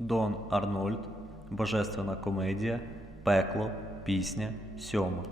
Дон Арнольд, Божественна комедія, Пекло, Пісня, Сьома.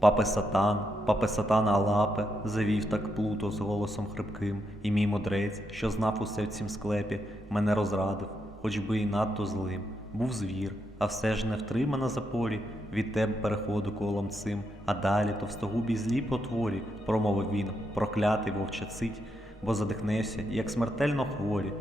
Папи Сатан, папи Сатана Алапе, завів так плуто з голосом хрипким, і мій мудрець, що знав усе в цім склепі, мене розрадив, хоч би і надто злим. Був звір, а все ж не втримана запорі, від тебе переходу колом цим, а далі товстогубій злій потворі, промовив він, проклятий вовча цить, бо задихневся, як смертельно хворі.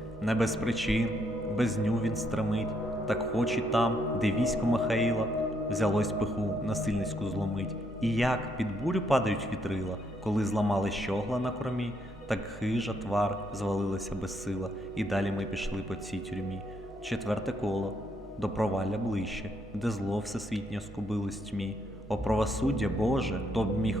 Не без причин, без ню він стремить, так хоч і там, де військо Михаїла, взялось пиху насильницьку зломить. І як під бурю падають вітрила, коли зламали щогла на кормі, так хижа твар звалилася без сила, і далі ми пішли по цій тюрмі. Четверте коло до провалля ближче, де зло всесвітнє скубилось тьмі. О правосуддя Боже, хто б міг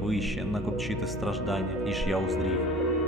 вище накопчити страждання, ніж я уздрів.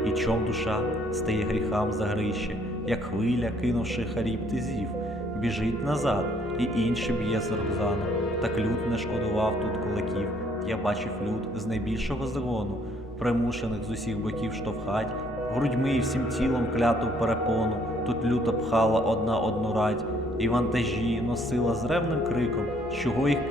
І чом душа стає гріхам за грище, як хвиля, кинувши харіб тизів, біжить назад, і інші б'є з Рокзану. Так люд не шкодував тут кулаків. Я бачив люд з найбільшого загону, примушених з усіх боків штовхать, грудьми і всім тілом кляту перепону. Тут люто пхала одна одну радь, і вантажі носила з ревним криком, чого їх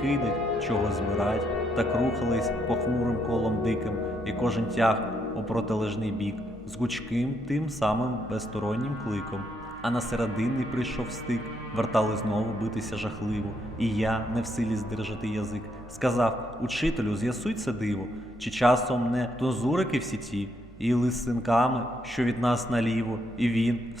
кидать, чого збирать. Так рухались похмурим колом диким, і кожен тяг у протилежний бік, з гучким тим самим безстороннім кликом. А на середини прийшов стик, вертали знову битися жахливо. І я, не в силі здержати язик, сказав учителю, з'ясуй це диво, чи часом не дозурики всі ті, і лисинками, що від нас наліво, і він в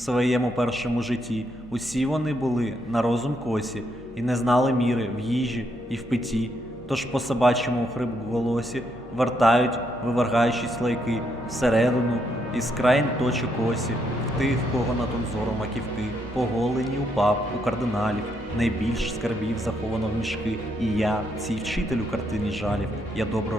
своєму першому житті. Усі вони були на розум косі, і не знали міри в їжі і в питті. Тож по собачому хрип голосі вертають, вивергаючись лайки всередину із країн точок осі, в тих, кого над зором маківки, поголені у пап, у кардиналів, найбільш скарбів заховано в мішки, і я, цій вчитель у картині жалів, я добре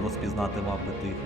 розпізнати мав би тих.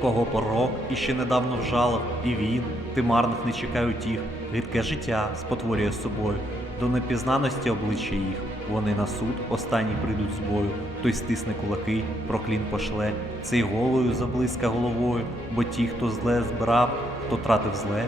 Кого порок іще недавно вжалив, і він, ти марних не чекай утіх, гидке життя спотворює собою, до непізнаності обличчя їх. Вони на суд останній прийдуть з бою, той стисне кулаки, проклін пошле, цей голою заблиска головою, бо ті, хто зле збирав, хто тратив зле,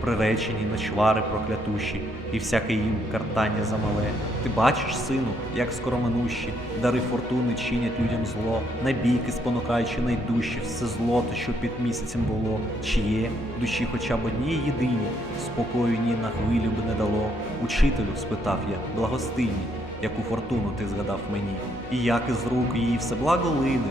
приречені на чвари проклятущі, і всяке їм картання замале. Ти бачиш, сину, як скороминущі, дари фортуни чинять людям зло, на бійки спонукаючи найдужче все злото, що під місяцем було, чи є в душі хоча б одній єдині, спокою ні на хвилю би не дало. Учителю, спитав я, благостині, яку фортуну ти згадав мені, і як із рук її все благо лине,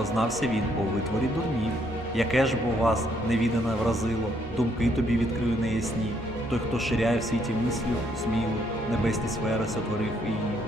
ознався він по витворі дурнів. Яке ж бо вас невідане вразило, думки тобі відкрив неясні, той, хто ширяє в світі мислю, сміло, небесні сфери сотворив її.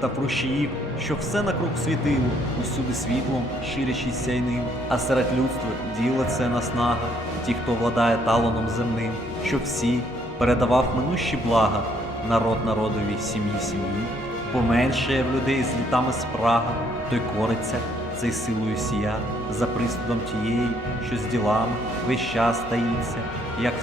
Та прощіїв, що все накруг світило, усюди світлом, ширячись сяйним, а серед людства діло це наснага, ті, хто владає талоном земним, що всі передавав минущі блага, народ народові, сім'ї сім'ї, поменшає в людей з літами спрага, той кориться, цей силою сія, за пристудом тієї, що з ділами весь час таїться, як в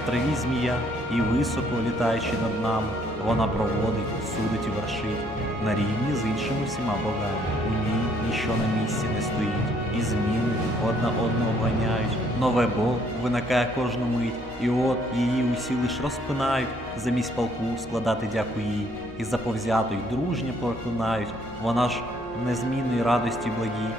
траві змія, і високо літаючи над нами, вона проводить, судить і вершить. На рівні з іншими всіма богами. У ній ніщо на місці не стоїть, і зміни одна одного обганяють. Нове Бог виникає кожну мить, і от її усі лиш розпинають, замість полку складати дяку їй, і заповзято й дружньо проклинають. Вона ж незмінної радості благій,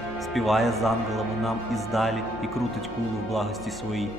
співає з ангелами нам іздалі і крутить кулу в благості своїй.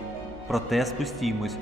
Проте спустімось,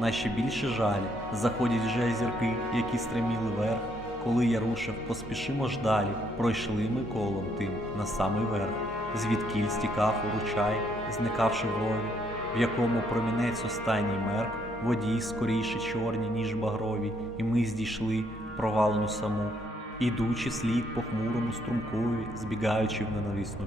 на ще більше жалі, заходять вже зірки, які стреміли вверх. Коли я рушив, поспішимо ж далі, пройшли ми колом тим на самий верх, звідкіль стікав уручай, зникавши в рові, в якому промінець останній мерк, водій скоріше чорні, ніж багрові, і ми здійшли провалену саму. Ідучи слід по хмурому струмкові, збігаючи в ненависну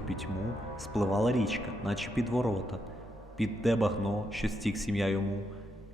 пітьму, спливала річка, наче під ворота, під те багно, що стік сім'я йому.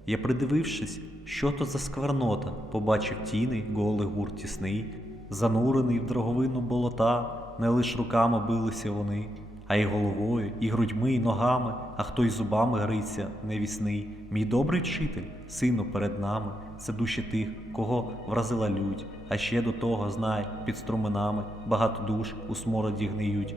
Я, придивившись, що то за сквернота, побачив тіний голий гур тісний, занурений в дороговину болота, не лиш руками билися вони, а й головою, і грудьми, і ногами, а хто й зубами гриться невісний. Мій добрий вчитель, сину перед нами, це душі тих, кого вразила лють, а ще до того, знай, під струменами багато душ у смороді гниють.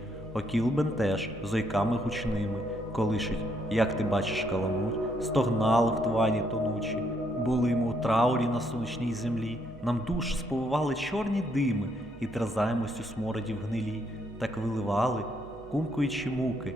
Окіл бентеж зойками гучними, колишуть, як ти бачиш каламуть, стогнали в твані тонучі, були ми у траурі на сонячній землі, нам душ сповивали чорні дими, і терзаємось у смороді в гнилі, так виливали, кумкуючи муки,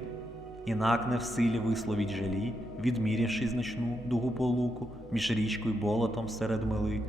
інак не в силі висловіть жалі, відмірявши значну дугу полуку між річкою болотом серед мили,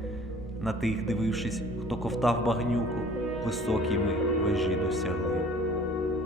на тих дивившись, хто ковтав багнюку, високі ми вежі досягли,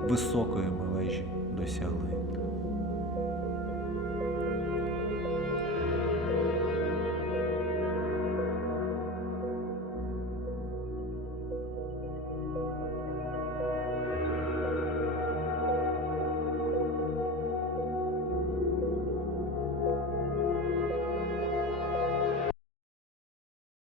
високої ми вежі досягли.